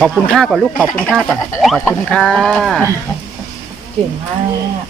ขอบคุณค่าก่อนลูกขอบคุณค่าก่อนขอบคุณค่ะเก่งมาก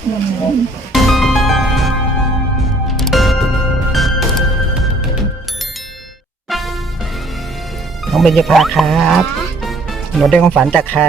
น้องเบญจภาครับหนูได้ของฝันจากใคร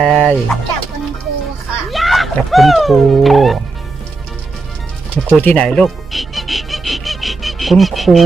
จากคุณครูค่ะจากคุณครูคุณครูที่ไหนลูก คุณครู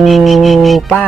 ป้า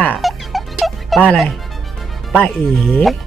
ป้าอะไร ป้าเอ๋ใช่ค่ะ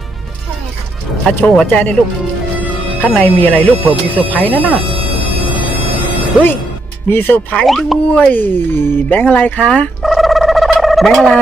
อาโชว์หัวใจในอยลูก ข้างในมีอะไรลูกเผื่อมีเซอร์ไพรส์นั่นน่ะเฮ้ย มีเซอร์ไพรส์ด้วย แบงค์อะไรคะ แบงค์อะไร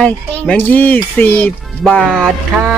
แบงค์ยี่สิบบาทค่ะ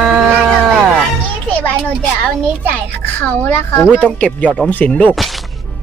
ยี่สิบบาทหนูจะเอานี้จ่ายเขาแล้วเขาอุ้ยต้องเก็บหยอดออมสินลูก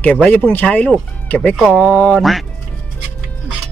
เก็บไว้อย่าเพิ่งใช้ลูก เก็บไว้ก่อน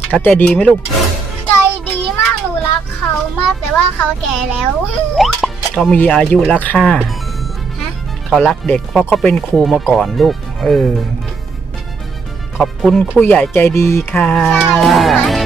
เขาใจดีไหมลูก ใจดีมากหนูรักเขามากแต่ว่าเขาแก่แล้วเขามีอายุแล้วค่ะฮะ เขารักเด็ก เพราะเขาเป็นครูมาก่อนลูก เออ ขอบคุณครูใหญ่ใจดีค่ะ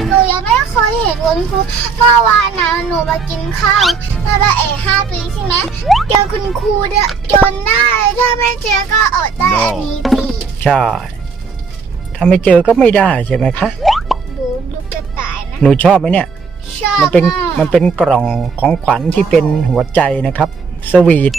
หนูยังไม่เคยเห็นคุณครูเมื่อวานนะหนูมากินข้าวเมื่อว่าเอห้าปีใช่ไหมเจอคุณครูเด้อจนได้ถ้าไม่เจอก็อดได้อันนี้ปีใช่ ถ้าไม่เจอก็ไม่ได้ใช่ไหมคะ ดูลูกกระต่ายนะหนูชอบไหมเนี่ย ชอบมันเป็นมาก มันเป็นกล่องของขวัญที่เป็นหัวใจนะครับ สวีท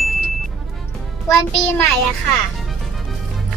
วันปีใหม่อะค่ะ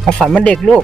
ของฝันมันเด็กลูก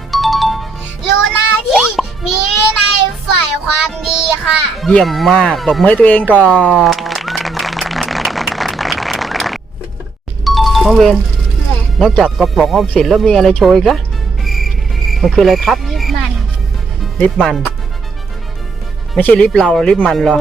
รู้หน้าที่มีวินัยฝ่ายความดีค่ะ เยี่ยมมากตบมือให้ตัวเองก่อนน้องเวนนอกจากกระป๋องออมสินแล้วมีอะไรโชยกะมันคืออะไรครับยิบมัน ลิปมัน ไม่ใช่ลิปเราลิปมันเหรอ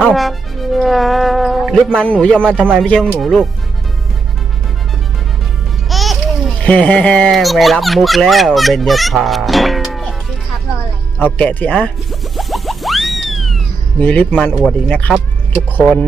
เอ้าลิปมันหนูจะเอามาทำไมไม่ใช่ของหนูลูก ไม่รับมุกแล้วเบนจพาเก็บสิครับรออะไรเอาแกะสิอะมีลิปมันอวดอีกนะครับ ทุกคน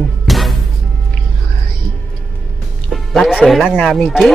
รักสวยรักงามจริง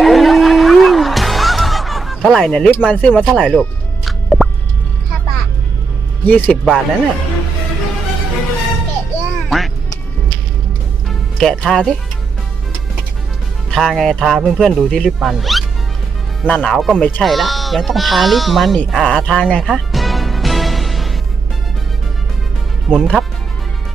ๆเท่าไหร่เนี่ยลิปมันซื้อมาเท่าไหร่ลูกห้าบาทยี่สิบบาทนั่นน่ะเกะย่าแกะทาสิทาไงทาเพื่อนๆดูที่ลิปมันดิ หน้าหนาวก็ไม่ใช่ละ ยังต้องทาลิปมันอีกอ่าทาไงคะ หมุนครับ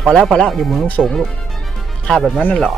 พอแล้วพอแล้วอย่าหมุนสูงๆลูกทาแบบนั้นน่ะเหรอ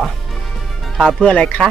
ทาเพื่ออะไรคะ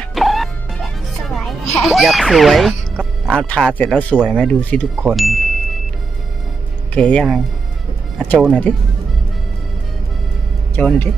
สวยอยากสวยก็เอาทาเสร็จแล้วสวยไหมดูสิทุกคนโอเคยังอะโจหน่อยดิโจหน่อยดิ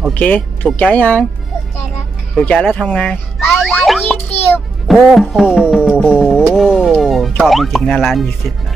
โอเค ถูกใจยังถูกใจแล้วถูกใจแล้วทำไงไปร้านยี่สิบ โอ้โห ชอบจริงๆนะร้านยี่สิบนะ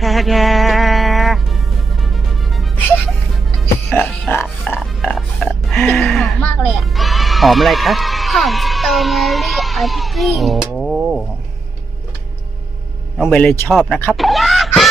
หอมมากเลยอะหอมอะไรคะ หอมสตรอเบอรี่ไอศกรีมโอ้ น้องเบลเลยชอบนะครับ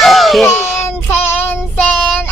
โอเค